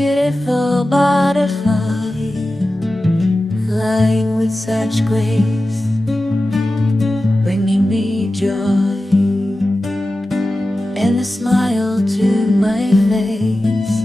beautiful butterfly, flying with such grace, bringing me joy and a smile to my face.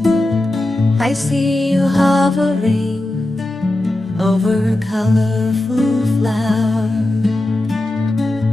I see you hovering over a colorful flower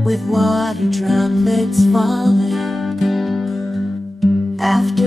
with water droplets falling after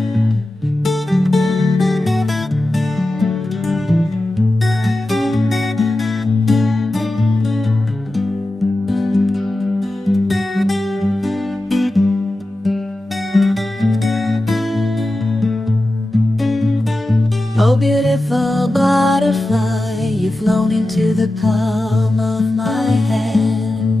Oh, beautiful butterfly, you've flown into the palm of my hand.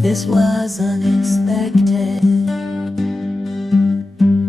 This was unexpected.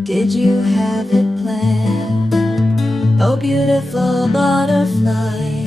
Did you have it planned? Oh, beautiful butterfly,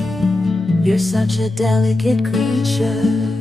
you're such a delicate creature.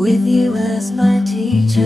With you as my teacher.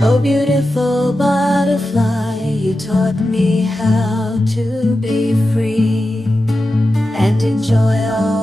Oh, beautiful butterfly, you taught me how to be free and enjoy all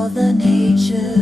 nature.